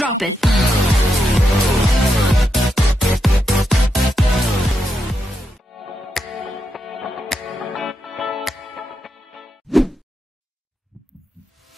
Drop it.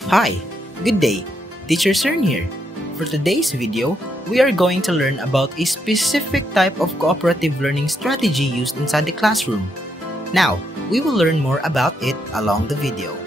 Hi, good day. Teacher Searn here. For today's video, we are going to learn about a specific type of cooperative learning strategy used inside the classroom. Now, we will learn more about it along the video.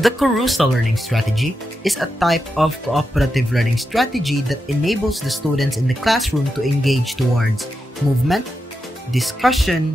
The Carousel learning strategy is a type of cooperative learning strategy that enables the students in the classroom to engage towards movement, discussion,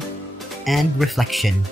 and reflection.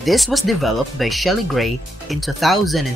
This was developed by Shelley Gray in 2016.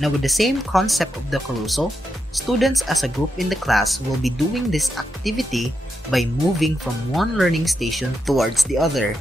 Now with the same concept of the carousel, students as a group in the class will be doing this activity by moving from one learning station towards the other.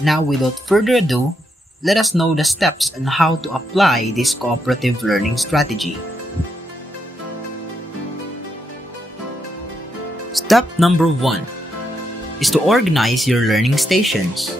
Now without further ado, let us know the steps on how to apply this cooperative learning strategy. Step number 1 is to organize your learning stations.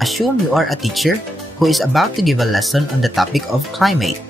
Assume you are a teacher who is about to give a lesson on the topic of climate.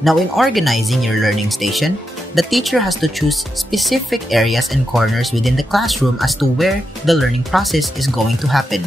Now in organizing your learning station, the teacher has to choose specific areas and corners within the classroom as to where the learning process is going to happen.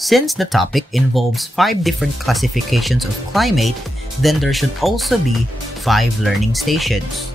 Since the topic involves 5 different classifications of climate, then there should also be 5 learning stations.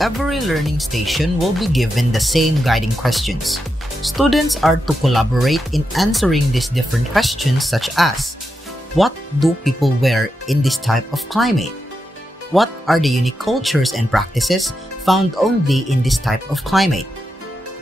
Every learning station will be given the same guiding questions. Students are to collaborate in answering these different questions such as What do people wear in this type of climate? What are the unique cultures and practices found only in this type of climate?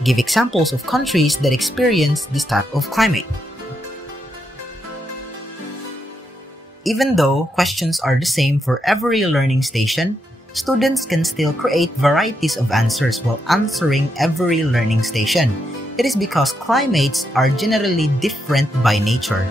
Give examples of countries that experience this type of climate. Even though questions are the same for every learning station, students can still create varieties of answers while answering every learning station. It is because climates are generally different by nature.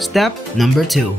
Step number 2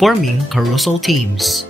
Forming carousel teams.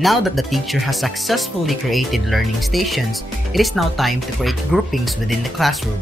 Now that the teacher has successfully created learning stations, it is now time to create groupings within the classroom.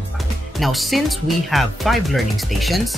Now, since we have 5 learning stations,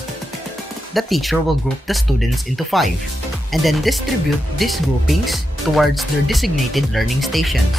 the teacher will group the students into 5 and then distribute these groupings towards their designated learning stations.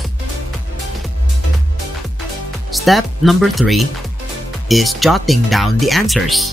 Step number 3 is jotting down the answers.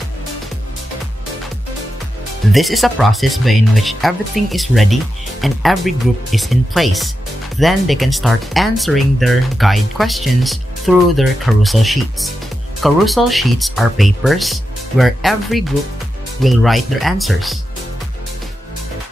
This is a process by in which everything is ready and every group is in place. Then they can start answering their guide questions through their carousel sheets. Carousel sheets are papers where every group will write their answers.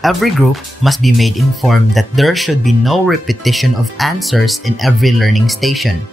Every group must be made informed that there should be no repetition of answers in every learning station.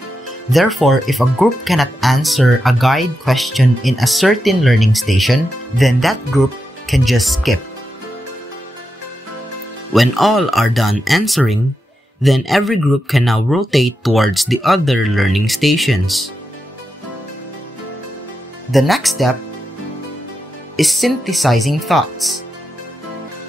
Therefore, if a group cannot answer a guide question in a certain learning station, then that group can just skip. When all are done answering, then every group can now rotate towards the other learning stations. The next step is synthesizing thoughts.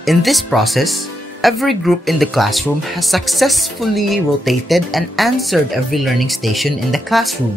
In this process, every group in the classroom has successfully rotated and answered every learning station in the classroom.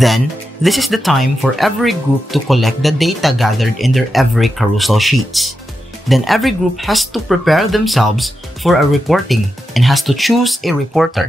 Then, this is the time for every group to collect the data gathered in their every carousel sheets. Then every group has to prepare themselves for a reporting and has to choose a reporter.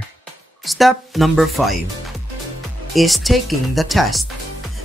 Step number 5 is taking the test.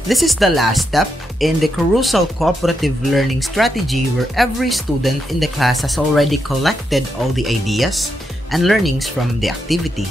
This is the last step in the Carousel Cooperative Learning Strategy where every student in the class has already collected all the ideas and learnings from the activity.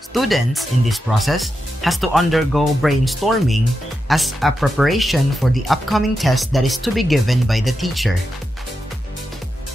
Students in this process has to undergo brainstorming as a preparation for the upcoming test that is to be given by the teacher.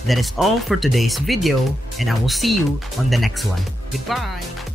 That is all for today's video and I will see you on the next one. Goodbye!